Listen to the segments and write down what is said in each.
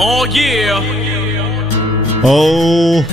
Oh yeah. Oh,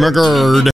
McGird.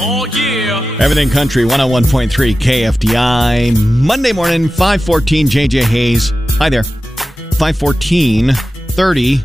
Oh yeah. Everything Country 101.3 KFDI. Monday morning, 514 JJ Hayes. Hi there. 514 30.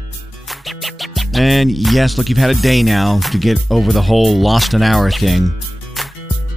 And yes, look, you've had a day now to get over the whole lost an hour thing.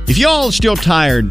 If y'all are still tired,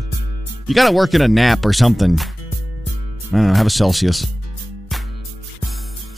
you got to work in a nap or something. I don't know, have a Celsius.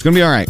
It's going to be all right.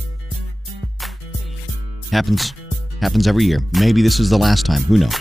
Happens happens every year. Maybe this is the last time. Who knows?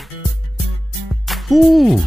Whew.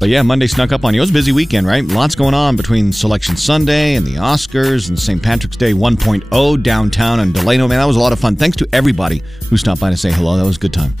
But yeah, Monday snuck up on you. It was a busy weekend, right? Lots going on between Selection Sunday and the Oscars and St. Patrick's Day 1.0 downtown and Delano. Man, that was a lot of fun. Thanks to everybody who stopped by to say hello. That was a good time.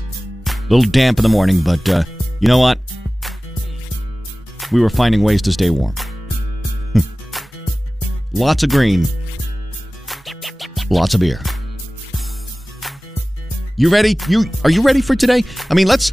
A little damp in the morning, but uh, you know what? We were finding ways to stay warm. Lots of green. Lots of beer. You ready? You are you ready for today? I mean, let's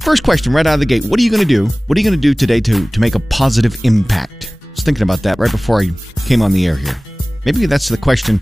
first question right out of the gate. What are you going to do? What are you going to do today to to make a positive impact? I was thinking about that right before I came on the air here. Maybe that's the question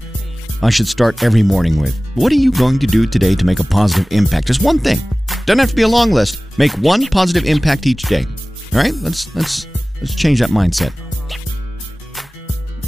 I should start every morning with. What are you going to do today to make a positive impact? Just one thing. Doesn't have to be a long list. Make one positive impact each day. All right? Let's let's let's change that mindset.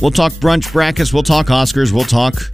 We'll talk brunch brackets, we'll talk Oscars, we'll talk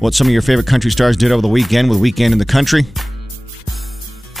what some of your favorite country stars did over the weekend with Weekend in the Country.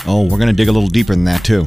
Oh, we're going to dig a little deeper than that, too.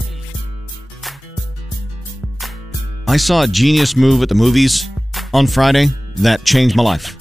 I saw a genius move at the movies on Friday that changed my life.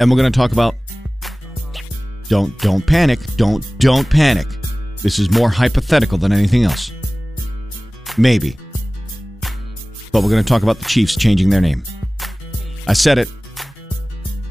And we're going to talk about don't don't panic. Don't don't panic. This is more hypothetical than anything else. Maybe. But we're going to talk about the Chiefs changing their name. I said it.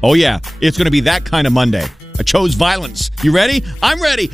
Oh, yeah. It's going to be that kind of Monday. I chose violence. You ready? I'm ready.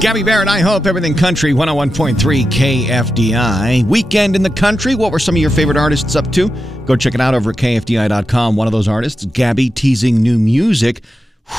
Gabby Barrett, I hope everything country 101.3 KFDI. Weekend in the country. What were some of your favorite artists up to? Go check it out over at KFDI.com. One of those artists, Gabby, teasing new music.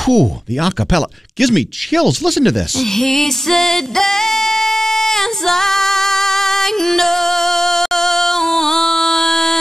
Whew, the acapella gives me chills. Listen to this. He said, dance like no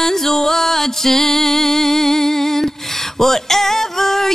one's watching. Whatever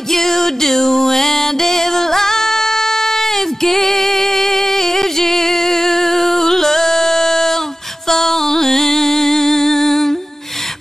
you do, and if life gives you love falling,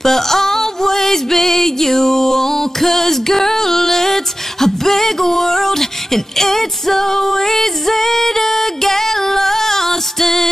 but always be you, oh, cause girl, it's a big world, and it's so easy to get lost in.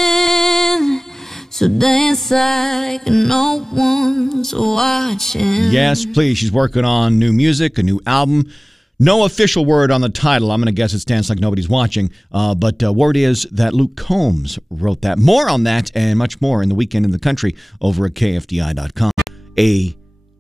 So dance like no one's watching. Yes, please. She's working on new music, a new album. No official word on the title. I'm going to guess it's Dance Like Nobody's Watching. Uh, but uh, word is that Luke Combs wrote that. More on that and much more in the weekend in the country over at KFDI.com. A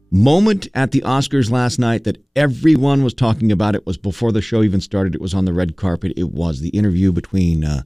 moment at the Oscars last night that everyone was talking about. It was before the show even started. It was on the red carpet. It was the interview between uh,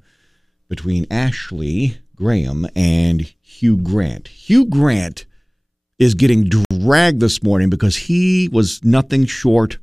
between Ashley Graham and Hugh Grant. Hugh Grant is getting dragged this morning because he was nothing short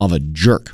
of a jerk.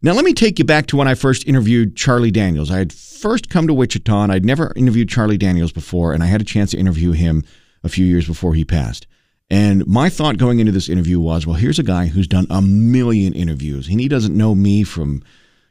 Now, let me take you back to when I first interviewed Charlie Daniels. I had first come to Wichita and I'd never interviewed Charlie Daniels before, and I had a chance to interview him a few years before he passed. And my thought going into this interview was, well, here's a guy who's done a million interviews, and he doesn't know me from,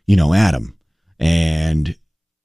you know, Adam. And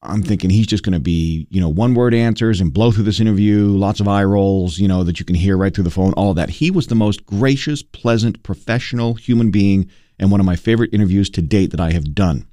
I'm thinking he's just going to be, you know, one word answers and blow through this interview, lots of eye rolls, you know, that you can hear right through the phone, all of that. He was the most gracious, pleasant, professional human being and one of my favorite interviews to date that I have done.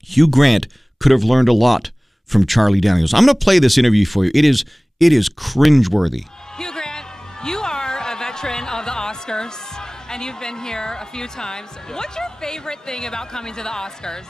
Hugh Grant could have learned a lot from Charlie Daniels. I'm going to play this interview for you. It is it is cringeworthy. Hugh Grant, you are a veteran of the Oscars, and you've been here a few times. What's your favorite thing about coming to the Oscars?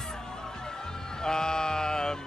Um,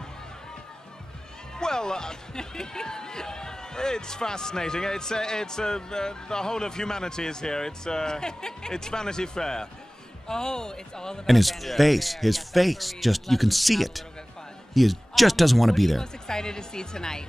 well, uh, it's fascinating. It's uh, it's uh, uh, the whole of humanity is here. It's uh, it's Vanity Fair. Oh, it's all about And his Vanity face, Fair. his Yes, face, just you can see it. little bit of fun. He is just doesn't want to be are you there. most excited to see tonight?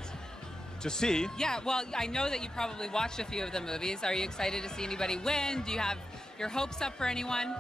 To see, Yeah, well, I know that you probably watched a few of the movies. Are you excited to see anybody win? Do you have your hopes up for anyone?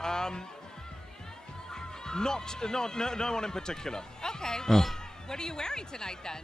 um, not not no, no one in particular. Okay. Oh. Well, what are you wearing tonight then?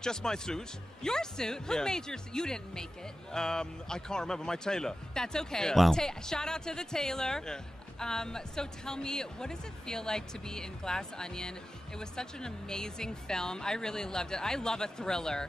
Just my suit. Your suit? Who Yeah. made your suit? You didn't make it. Um, I can't remember my tailor. That's okay. Yeah. Wow. Ta- shout out to the tailor. Yeah. Um, so tell me, what does it feel like to be in Glass Onion? It was such an amazing film. I really loved it. I love a thriller.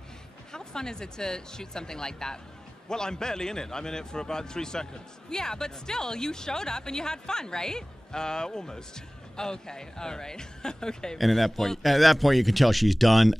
How fun is it to shoot something like that? Well, I'm barely in it. I'm in it for about three seconds. Yeah, but still, you showed up and you had fun, right? Uh, almost. Okay, all right. okay. And at that point, Well, at that point, you can tell she's done.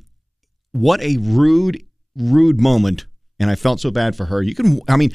What a rude, rude moment. And I felt so bad for her. You can, I mean,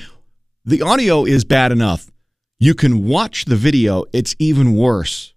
the audio is bad enough. You can watch the video, it's even worse.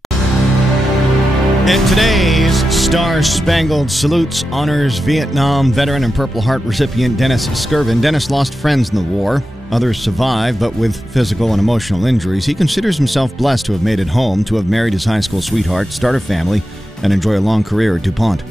And today's Star Spangled Salutes honors Vietnam veteran and Purple Heart recipient Dennis Skirvin. Dennis lost friends in the war. Others survived, but with physical and emotional injuries. He considers himself blessed to have made it home, to have married his high school sweetheart, start a family, and enjoy a long career at DuPont.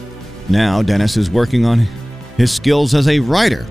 Now, Dennis is working on his skills as a writer.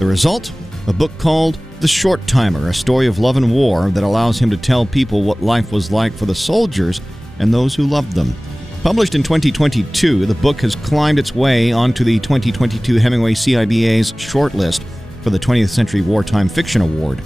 The result? A book called The Short Timer, a story of love and war that allows him to tell people what life was like for the soldiers and those who loved them. Published in 2022, the book has climbed its way onto the 2022 Hemingway CIBA's shortlist for the 20th Century Wartime Fiction Award.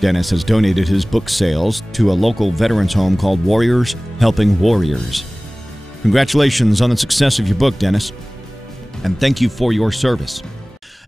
Dennis has donated his book sales to a local veterans home called Warriors Helping Warriors. Congratulations on the success of your book, Dennis, and thank you for your service.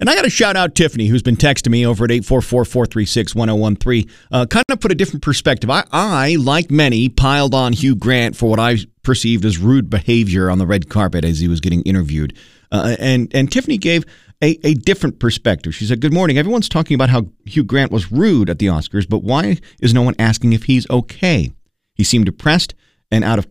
And I got to shout out Tiffany, who's been texting me over at 844 436 1013. Uh, Kind of put a different perspective. I, I, like many, piled on Hugh Grant for what I perceived as rude behavior on the red carpet as he was getting interviewed. Uh, and, and Tiffany gave a, a different perspective. She said, Good morning. Everyone's talking about how Hugh Grant was rude at the Oscars, but why is no one asking if he's okay? He seemed depressed and out of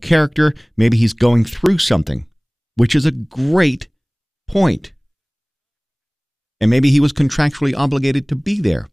character. Maybe he's going through something, which is a great point. And maybe he was contractually obligated to be there.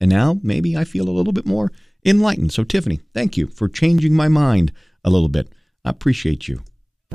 And now maybe I feel a little bit more enlightened. So, Tiffany, thank you for changing my mind a little bit. I appreciate you.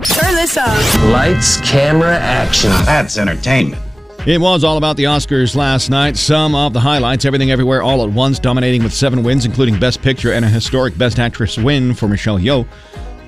Turn this up. Lights, camera, action. That's entertainment. It was all about the Oscars last night. Some of the highlights, everything everywhere all at once, dominating with seven wins, including Best Picture and a historic Best Actress win for Michelle Yeoh.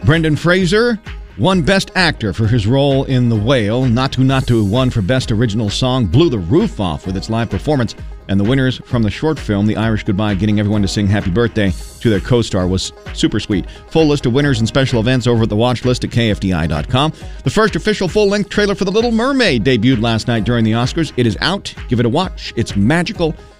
Brendan Fraser won Best Actor for his role in The Whale. Naatu Naatu won for Best Original Song, blew the roof off with its live performance. And the winners from the short film, The Irish Goodbye, getting everyone to sing Happy Birthday to their co star was super sweet. Full list of winners and special events over at the watch list at KFDI.com. The first official full length trailer for The Little Mermaid debuted last night during the Oscars. It is out. Give it a watch. It's magical.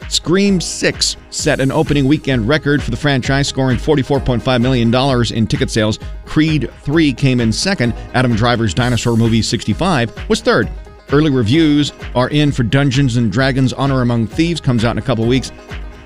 Scream 6 set an opening weekend record for the franchise, scoring $44.5 million in ticket sales. Creed 3 came in second. Adam Driver's Dinosaur Movie 65 was third. Early reviews are in for Dungeons and Dragons Honor Among Thieves, comes out in a couple weeks,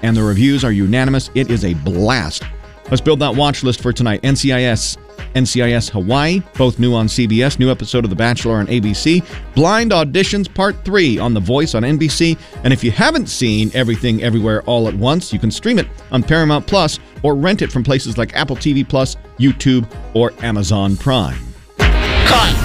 and the reviews are unanimous. It is a blast. Let's build that watch list for tonight. NCIS, NCIS Hawaii, both new on CBS, new episode of The Bachelor on ABC, Blind Auditions Part 3 on The Voice on NBC, and if you haven't seen Everything Everywhere All at Once, you can stream it on Paramount Plus or rent it from places like Apple TV Plus, YouTube, or Amazon Prime. Cut.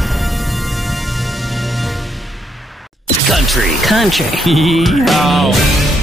Country. Country.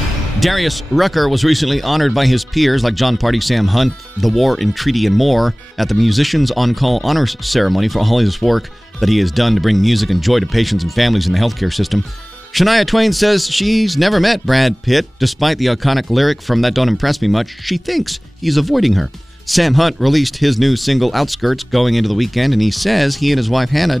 Darius Rucker was recently honored by his peers like Jon Pardi, Sam Hunt, The War and Treaty, and more at the Musicians on Call Honors Ceremony for all his work that he has done to bring music and joy to patients and families in the healthcare system. Shania Twain says she's never met Brad Pitt. Despite the iconic lyric from That Don't Impress Me Much, she thinks he's avoiding her. Sam Hunt released his new single Outskirts going into the weekend, and he says he and his wife Hannah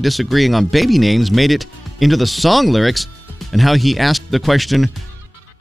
disagreeing on baby names made it into the song lyrics and how he asked the question,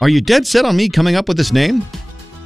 Are you dead set on me coming up with this name?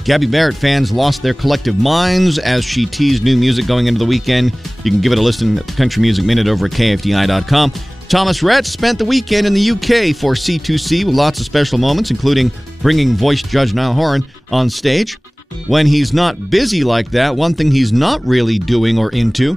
Gabby Barrett fans lost their collective minds as she teased new music going into the weekend. You can give it a listen at the Country Music Minute over at KFDI.com. Thomas Rhett spent the weekend in the UK for C2C with lots of special moments, including bringing voice judge Niall Horan on stage. When he's not busy like that, one thing he's not really doing or into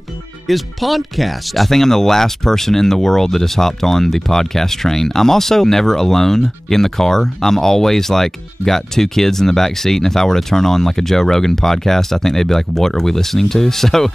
is podcasts. I think I'm the last person in the world that has hopped on the podcast train. I'm also never alone in the car. I'm always like got two kids in the back seat, and if I were to turn on like a Joe Rogan podcast, I think they'd be like, "What are we listening to?" So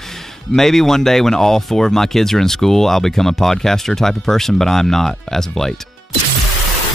maybe one day when all four of my kids are in school, I'll become a podcaster type of person, but I'm not as of late.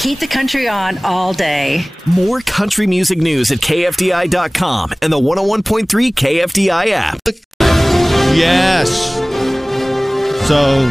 Keep the country on all day. More country music news at KFDI.com and the 101.3 KFDI app. Yes. So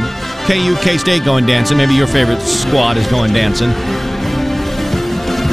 KU K State going dancing. Maybe your favorite squad is going dancing.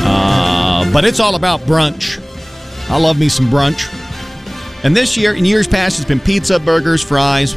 Uh, but it's all about brunch. I love me some brunch. And this year, in years past, it's been pizza, burgers, fries.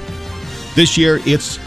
This year, it's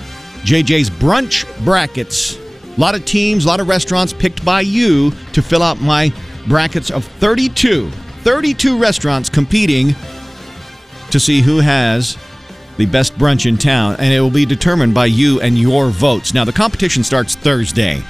JJ's brunch brackets. A lot of teams, a lot of restaurants picked by you to fill out my brackets of 32. 32 restaurants competing to see who has the best brunch in town, and it will be determined by you and your votes. Now, the competition starts Thursday.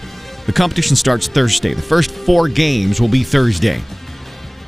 The competition starts Thursday. The first four games will be Thursday.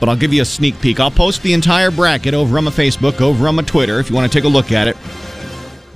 But I'll give you a sneak peek. I'll post the entire bracket over on my Facebook, over on my Twitter, if you want to take a look at it.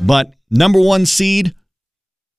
But number one seed,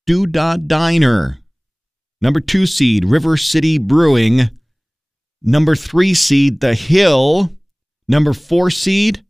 Doodah Diner. Number two seed, River City Brewing. Number three seed, The Hill. Number four seed,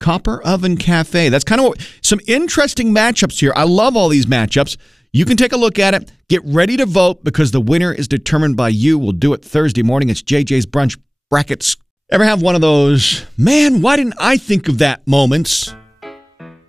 Copper Oven Cafe. That's kind of what, some interesting matchups here. I love all these matchups. You can take a look at it. Get ready to vote because the winner is determined by you. We'll do it Thursday morning. It's JJ's Brunch Brackets. Ever have one of those, man, why didn't I think of that moments?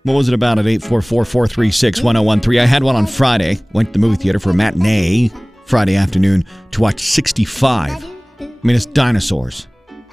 What was it about at 844 436 1013? I had one on Friday. Went to the movie theater for a matinee Friday afternoon to watch 65. I mean, it's dinosaurs.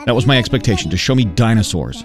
That was my expectation to show me dinosaurs.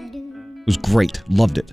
It was great. Loved it.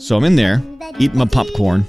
So I'm in there, eating my popcorn,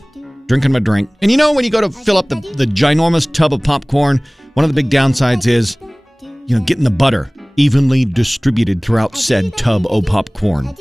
drinking my drink. And you know, when you go to fill up the, the ginormous tub of popcorn, one of the big downsides is, you know, getting the butter evenly distributed throughout said tub of popcorn.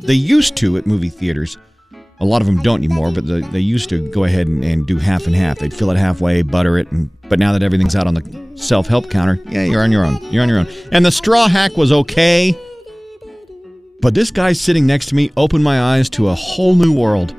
They used to at movie theaters. A lot of them don't anymore, but the, they used to go ahead and, and do half and half. They'd fill it halfway, butter it, and but now that everything's out on the self-help counter, yeah, you're on your own. You're on your own. And the straw hack was okay. But this guy sitting next to me opened my eyes to a whole new world.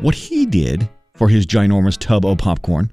What he did for his ginormous tub of popcorn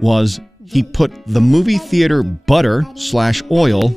was he put the movie theater butter slash oil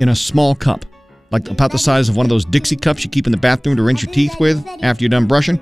in a small cup, like about the size of one of those Dixie cups you keep in the bathroom to rinse your teeth with after you're done brushing.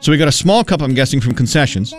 So he got a small cup, I'm guessing, from concessions,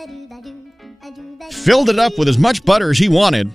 filled it up with as much butter as he wanted,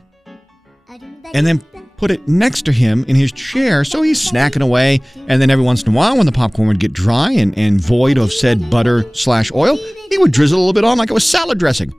and then put it next to him in his chair so he's snacking away. And then every once in a while, when the popcorn would get dry and, and void of said butter slash oil, he would drizzle a little bit on like it was salad dressing.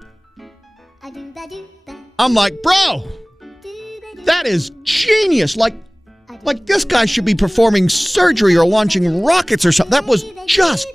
I'm like, bro, that is genius. Like, like this guy should be performing surgery or launching rockets or something. That was just.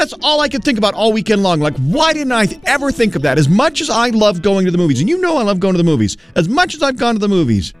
That's all I could think about all weekend long. Like, why didn't I ever think of that? As much as I love going to the movies, and you know I love going to the movies, as much as I've gone to the movies,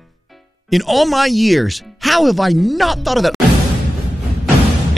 in all my years, how have I not thought of that?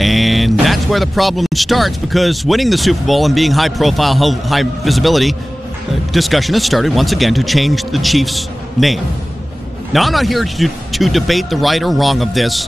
And that's where the problem starts because winning the Super Bowl and being high profile, high visibility, uh, discussion has started once again to change the Chiefs' name. Now, I'm not here to, to debate the right or wrong of this.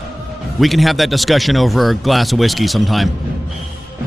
We can have that discussion over a glass of whiskey sometime.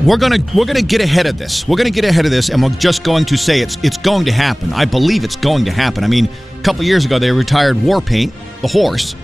We're gonna we're gonna get ahead of this. We're gonna get ahead of this, and we're just going to say it's it's going to happen. I believe it's going to happen. I mean, a couple years ago they retired Warpaint, the horse,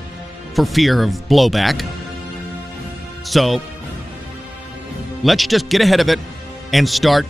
for fear of blowback. So let's just get ahead of it and start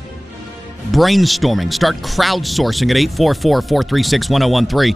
brainstorming. Start crowdsourcing at 844 436 1013.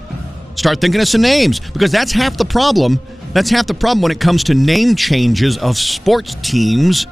Start thinking of some names because that's half the problem. That's half the problem when it comes to name changes of sports teams.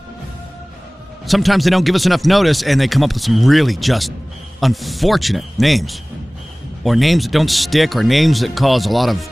Sometimes they don't give us enough notice and they come up with some really just unfortunate names. Or names that don't stick or names that cause a lot of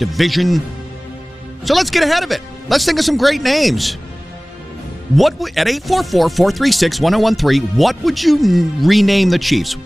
division. So let's get ahead of it. Let's think of some great names. What would, at 844-436-1013, what would you n- rename the Chiefs?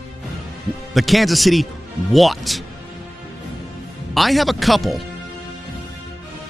The Kansas City what? I have a couple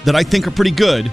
that I think are pretty good.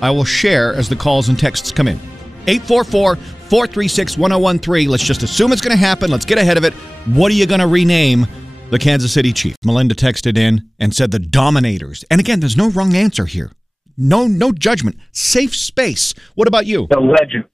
I will share as the calls and texts come in. 844-436-1013. Let's just assume it's going to happen. Let's get ahead of it. What are you going to rename the Kansas City Chief? Melinda texted in and said the Dominators. And again, there's no wrong answer here. No, no judgment. Safe space. What about you? The legend.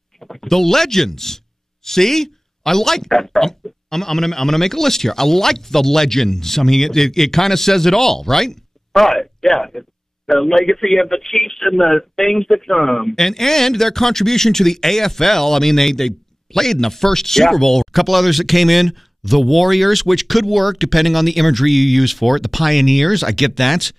The legends. See, I like. I'm, I'm, I'm gonna I'm gonna make a list here. I like the legends. I mean, it it, it kind of says it all, right? Right. Yeah. It's the legacy of the Chiefs and the things to come. And and their contribution to the AFL. I mean, they they played in the first Super Yeah. Bowl. A couple others that came in. The Warriors, which could work depending on the imagery you use for it. The Pioneers, I get that.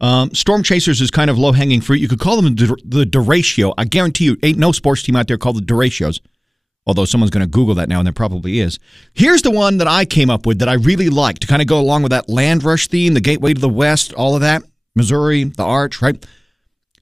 Um, Storm Chasers is kind of low hanging fruit. You could call them the, the derecho. I guarantee you, ain't no sports team out there called the derechos. Although someone's going to Google that now, and there probably is. Here's the one that I came up with that I really like to kind of go along with that land rush theme, the gateway to the west, all of that. Missouri, the arch, right?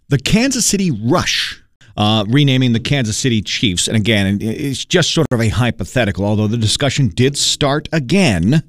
The Kansas City Rush. Uh, renaming the Kansas City Chiefs. And again, it's just sort of a hypothetical, although the discussion did start again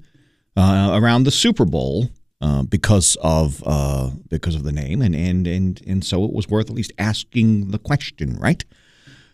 uh, around the Super Bowl uh, because of uh, because of the name, and, and and and so it was worth at least asking the question, right?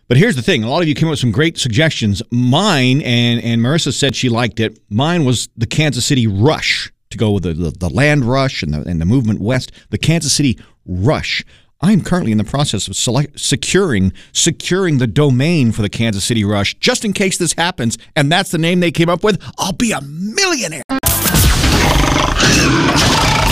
But here's the thing: a lot of you came up with some great suggestions. Mine and and Marissa said she liked it. Mine was the Kansas City Rush to go with the the, the land rush and the and the movement west. The Kansas City Rush. I am currently in the process of select, securing securing the domain for the Kansas City Rush, just in case this happens, and that's the name they came up with. I'll be a millionaire.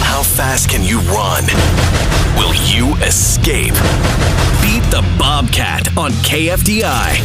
How fast can you run? Will you escape? Beat the Bobcat on KFDI.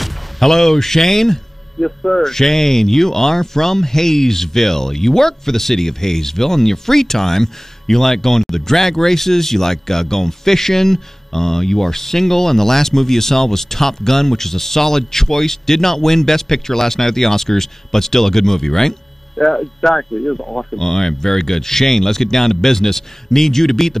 Hello, Shane. Yes, sir. Shane, you are from Haysville. You work for the city of Haysville. In your free time, you like going to the drag races, you like uh, going fishing. Uh, you are single, and the last movie you saw was Top Gun, which is a solid choice. Did not win Best Picture last night at the Oscars, but still a good movie, right? Yeah, exactly. It was awesome. All right, very good. Shane, let's get down to business. Need you to beat the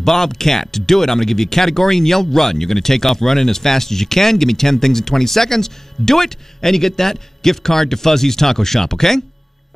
Bobcat. To do it, I'm going to give you a category and yell run. You're going to take off running as fast as you can. Give me 10 things in 20 seconds. Do it, and you get that gift card to Fuzzy's Taco Shop, okay?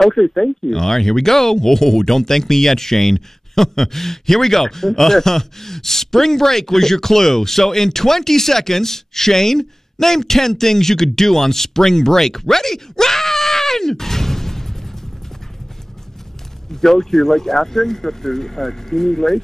Okay, thank you. All right, here we go. Oh, don't thank me yet, Shane. here we go. Uh, spring break was your clue. So in 20 seconds, Shane, name 10 things you could do on spring break. Ready? Run! Go to Lake Afton, go to uh, Cheney Lake,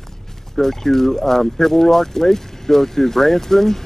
go to um, Table Rock Lake, go to Branson,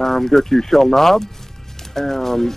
um, go to Shell Knob, um,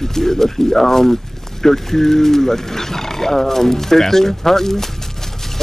let's see, let's see, um, go to let's, see, um, fishing, Faster. hunting.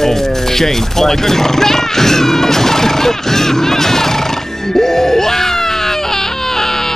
Oh, and Shane. Oh, my goodness.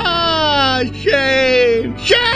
Ah, Shane! Shane!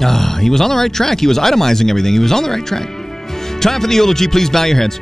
Ah, he was on the right track. He was itemizing everything. He was on the right track. Time for the eulogy. Please bow your heads.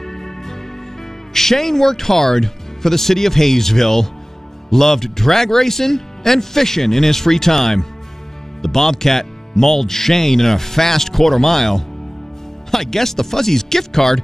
Shane worked hard for the city of Haysville, loved drag racing and fishing in his free time. The Bobcat mauled Shane in a fast quarter mile. I guess the Fuzzy's gift card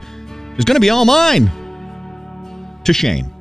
is going to be all mine. To Shane.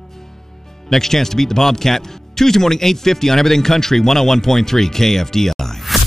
Next chance to beat the Bobcat Tuesday morning 8:50 on Everything Country 101.3 KFDI.